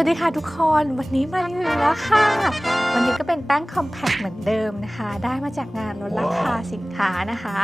วัสดีค่ะทุกคนวันนี้มารีวิวแล้วค่ะ วันนี้ก็เป็นแป้งคอมแพคเหมือนเดิมนะคะ ได้มาจากงานลดราคาสินค้านะคะ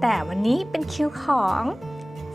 แต่วันนี้เป็นคิวของ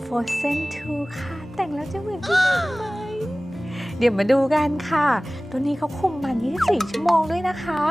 Frozen 2 ค่ะ แต่งแล้วจะเหมือนที่ไหมเดี๋ยวมาดูกันค่ะ ตัวนี้เขาคุมมัน 24 ชั่วโมงด้วยนะคะ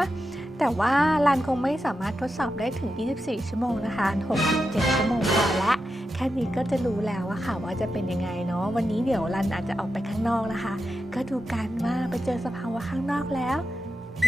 แต่ว่ารันคงไม่สามารถทดสอบได้ถึง 24 ชั่วโมงนะคะ 6-7 ชั่วโมงพอละแค่นี้ก็จะรู้แล้วอะค่ะว่าจะเป็นยังไงเนาะวันนี้เดี๋ยวรันอาจจะออกไปข้างนอกนะคะ ก็ดูกันว่าไปเจอสภาวะข้างนอกแล้ว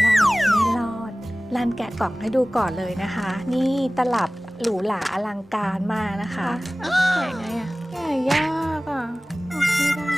รอดไม่รอดรันแกะกล่องให้ดูก่อนเลยนะคะ นี่ตลับหรูหราอลังการมากนะคะอ้าวแกะไงอะแกะยากอะออกไม่ได้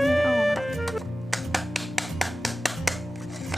ไม่ออกอะ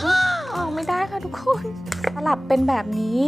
อ้าวออกไม่ได้ค่ะทุกคน ตลับเป็นแบบนี้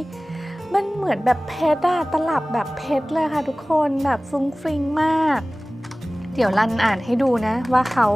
มันเหมือนแบบเพชรอะตลับแบบเพชรเลยค่ะทุกคนแบบฟรุ้งฟริ้งมาก เดี๋ยวรันอ่านให้ดูนะว่าเขา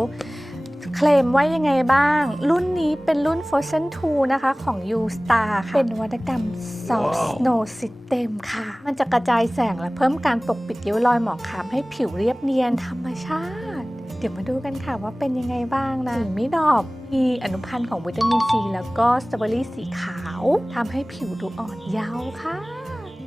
เคลมว่ายังไงบ้าง รุ่นนี้เป็นรุ่น Frozen 2 นะคะของ U Star ค่ะ เป็นนวัตกรรม Soft Snow System ค่ะ มันจะกระจายแสงและเพิ่มการปกปิดริ้วรอยหมองคล้ำให้ผิวเรียบเนียนธรรมชาติ เดี๋ยวมาดูกันค่ะว่าเป็นยังไงบ้างนะสีไม่ดอกมีอนุพันธ์ของวิตามินซีแล้วก็สตรอเบอรี่สีขาวทำให้ผิวดูอ่อนเยาว์ค่ะ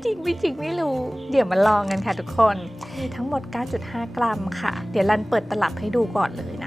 จริงไม่จริงไม่รู้ เดี๋ยวมาลองกันค่ะทุกคน มีทั้งหมด 9.5 กรัมค่ะ เดี๋ยวรันเปิดตลับให้ดูก่อนเลยนะ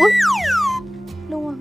อุ๊ยล่วง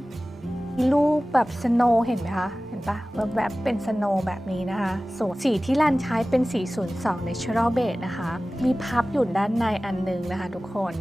มีลูกแบบสโนเห็นไหมคะ เห็นปะแบบเป็นสโนแบบนี้นะคะส่วนสีที่รันใช้เป็นสี 02 Natural Base นะคะ มีพับอยู่ด้านในอันหนึงนะคะทุกคน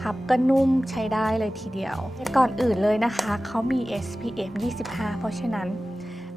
พับก็นุ่มใช้ได้เลยทีเดียว ก่อนอื่นเลยนะคะเขามี SPF 25 เพราะฉะนั้น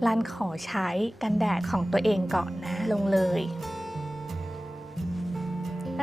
รันขอใช้กันแดดของตัวเองก่อนนะ ลงเลย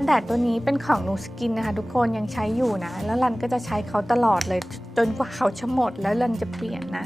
กันแดดตัวนี้เป็นของนูสกินนะคะทุกคนยังใช้อยู่นะ แล้วรันก็จะใช้เขาตลอดเลย จนกว่าเขาจะหมดแล้วรันจะเปลี่ยนนะ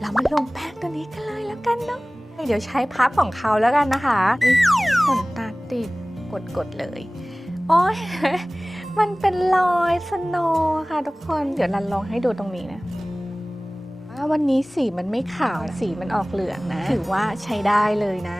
เรามาลงแป้งตัวนี้กันเลยแล้วกันเนาะเดี๋ยวใช้พับของเขาแล้วกันนะคะขนตาติดกดกดๆเลย โอ้ยมันเป็นรอยสโนค่ะทุกคนเดี๋ยวรันลองให้ดูตรงนี้นะว่าวันนี้สีมันไม่ขาวสีมันออกเหลืองนะ ถือว่าใช้ได้เลยนะ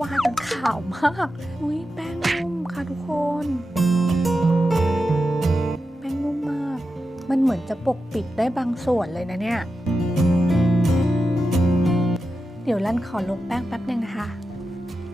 วาดมันขาวมากอุ้ยแป้งนุ่มค่ะทุกคน แป้งนุ่มมาก มันเหมือนจะปกปิดได้บางส่วนเลยนะเนี่ย เดี๋ยวลั่นขอลบแป้งแป๊บหนึ่งนะคะ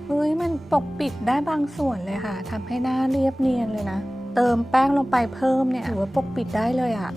เฮ้ยมันปกปิดได้บางส่วนเลยค่ะทำให้หน้าเรียบเนียนเลยนะ เติมแป้งลงไปเพิ่มเนี่ยถือว่าปกปิดได้เลยอะ่ะ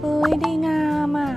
เฮ้ยดีงามอะ่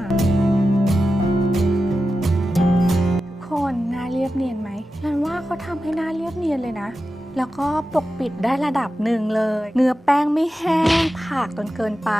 นันว่าเขาทำให้หน้าเรียบเนียนเลยนะ แล้วก็ปกปิดได้ระดับหนึ่งเลย เนื้อแป้งไม่แห้งผากจนเกินไป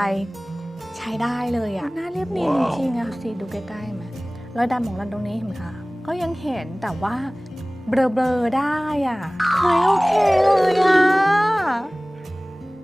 ใช้ได้เลยอะ่ะหน้าเรียบเนียนจริงๆอะสิดูใกล้ๆไหมรอยดำของรันตรงนี้เห็นไหมคะก็ยังเห็นแต่ว่าเบลอๆได้อะเฮ้ยโอเคเลยอะ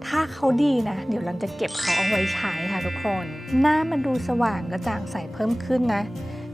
ถ้าเขาดีนะ เดี๋ยวเราจะเก็บเขาเอาไว้ใช้ค่ะทุกคน หน้ามันดูสว่างกระจ่างใสเพิ่มขึ้นนะ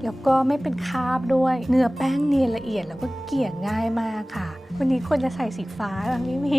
แล้วก็ไม่เป็นคราบด้วย เนื้อแป้งเนียนละเอียดแล้วก็เกี่ยง่ายมากค่ะ วันนี้ควรจะใส่สีฟ้าแบบไม่มี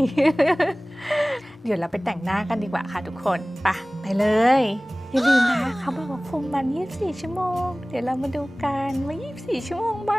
เดี๋ยวเราไปแต่งหน้ากันดีกว่าค่ะทุกคนปะไปเลยอย่าลืมนะเขาบอกว่าคุมมัน 24 ชั่วโมง เดี๋ยวเรามาดูกันว่า 24 ชั่วโมงไหม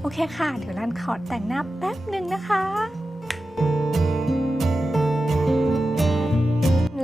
โอเคค่ะ เดี๋ยวรันขอแต่งหน้าแป๊บหนึ่งนะคะ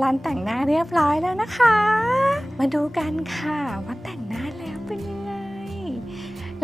ร้านแต่งหน้าเรียบร้อยแล้วนะคะ มาดูกันค่ะว่า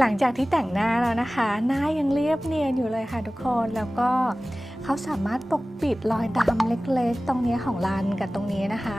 หลังจากที่แต่งหน้าแล้วนะคะ หน้ายังเรียบเนียนอยู่เลยค่ะทุกคนแล้วก็เขาสามารถปกปิดรอยดำเล็กๆ ตรงนี้ของรันกับตรงนี้นะคะ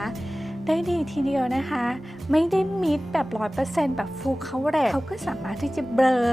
ได้ดีทีเดียวนะคะ ไม่ได้มิดแบบร้อยเปอร์เซ็นต์แบบฟูเขาแรกเขาก็สามารถที่จะเบลอ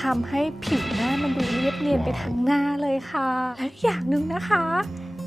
ทำให้ผิวหน้ามันดูเรียบเนียนไปทั้งหน้าเลยค่ะ และอีกอย่างหนึ่งนะคะ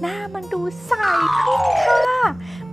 หน้ามันดูใสขึ้นค่ะ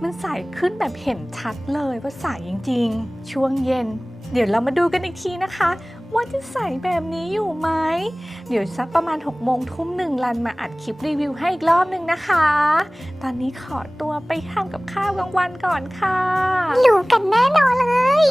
มันใสขึ้นแบบเห็นชัดเลยว่าใสจริง ๆ ช่วงเย็น เดี๋ยวเรามาดูกันอีกทีนะคะ ว่าจะใสแบบนี้อยู่ไหม เดี๋ยวสักประมาณ6โมงทุ่มหนึ่งรันมาอัดคลิปรีวิวให้อีกรอบหนึ่งนะคะ ตอนนี้ขอตัวไปทำกับข้าวกลางวันก่อนค่ะรู้กันแน่นอนเลย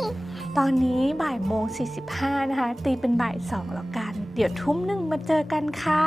ตอนนี้บ่ายโมง 45 นะคะ ตีเป็นบ่ายสองแล้วกัน เดี๋ยวทุ่มหนึ่งมาเจอกันค่ะ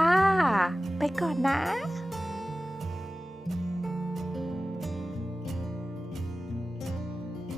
ไปก่อนนะ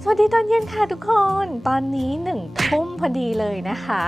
สวัสดีตอนเย็นค่ะทุกคน ตอนนี้หนึ่งทุ่มพอดีเลยนะคะ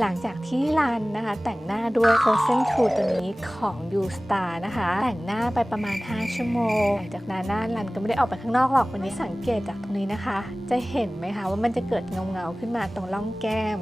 หลังจากที่รันนะคะ แต่งหน้าด้วย Frozen 2 ตัวนี้ของ You Star นะคะ แต่งหน้าไปประมาณ 5 ชั่วโมง หลังจากนั้นนะรันก็ไม่ได้ออกไปข้างนอกหรอกวันนี้สังเกตจากตรงนี้นะคะ จะเห็นไหมคะว่ามันจะเกิดเงาเงาๆขึ้นมาตรงร่องแก้ม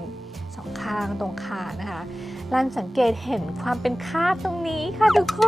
สองข้างตรงขานะคะรันสังเกตเห็นความเป็นคราบตรงนี้ค่ะทุกค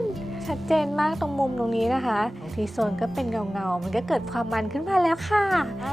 น ชัดเจนมากตรงมุมตรงนี้นะคะบางทีโซนก็เป็นเงาๆ มันก็เกิดความมันขึ้นมาแล้วค่ะ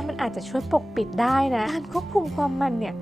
มันอาจจะช่วยปกปิดได้นะ การควบคุมความมันเนี่ย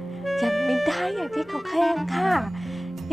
ยังไม่ได้อย่างที่เขาแคลมค่ะ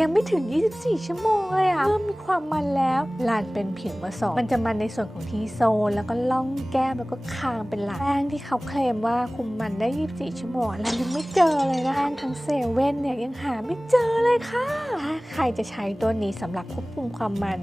ยังไม่ถึง 24 ชั่วโมงเลยอะเริ่มมีความมันแล้ว ลานเป็นผิวผสมมันจะมันในส่วนของทีโซน แล้วก็ล่องแก้มแล้วก็คางเป็นหลักแป้งที่เขาเคลมว่าคุมมันได้ 24 ชั่วโมงเรายังไม่เจอเลยนะแป้งทั้งเซเว่นเนี่ยยังหาไม่เจอเลยค่ะถ้าใครจะใช้ตัวนี้สำหรับควบคุมความมัน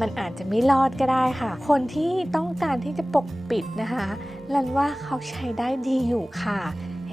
มันอาจจะไม่รอดก็ได้ค่ะ คนที่ต้องการที่จะปกปิดนะคะลันว่าเขาใช้ได้ดีอยู่ค่ะ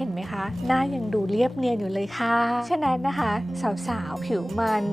ห็นไหมคะ หน้ายังดูเรียบเนียนอยู่เลยค่ะ ฉะนั้นนะคะสาวๆผิวมัน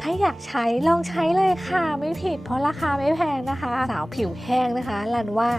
ถ้าอยากใช้ลองใช้เลยค่ะไม่ผิด เพราะราคาไม่แพงนะคะ สาวผิวแห้งนะคะ รันว่า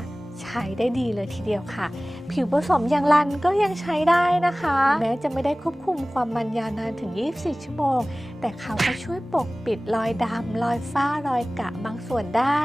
ใช้ได้ดีเลยทีเดียวค่ะ ผิวผสมอย่างรันก็ยังใช้ได้นะคะ แม้จะไม่ได้ควบคุมความมันยาวนานถึง 24 ชั่วโมง แต่เขาก็ช่วยปกปิดรอยดำรอยฝ้ารอยกะบางส่วนได้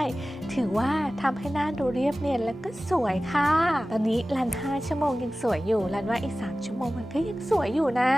ถือว่าทำให้หน้าดูเรียบเนียนแล้วก็สวยค่ะ ตอนนี้รัน 5 ชั่วโมงยังสวยอยู่รันว่าอีก 3 ชั่วโมงมันก็ยังสวยอยู่นะ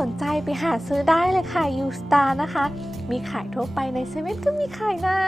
สนใจไปหาซื้อได้เลยค่ะ You Star นะคะ มีขายทั่วไปในเซเว่นก็มีขายนะ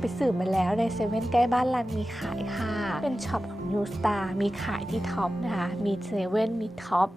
ไปสืบมาแล้วในเซเว่นใกล้บ้านรันมีขายค่ะ เป็นช็อปของ You Star มีขายที่ท็อปนะคะ มีเซเว่นมีท็อป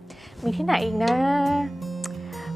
มีที่ไหนอีกนะ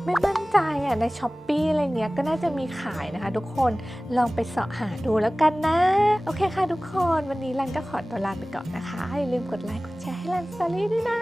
ไม่มั่นใจอะในช้อปปีอะไรเงี้ยก็น่าจะมีขายนะคะทุกคน ลองไปเสาะหาดูแล้วกันนะ โอเคค่ะทุกคน วันนี้รันก็ขอตัวลาไปก่อนนะคะ อย่าลืมกดไลค์ กดแชร์ให้รันสตอรี่ด้วยนะ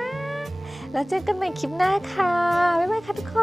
แล้วเจอกันใหม่คลิปหน้าค่ะ บ๊ายบายค่ะทุกค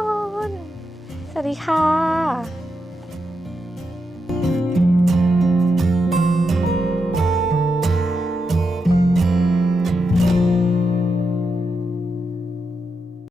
น สวัสดีค่ะ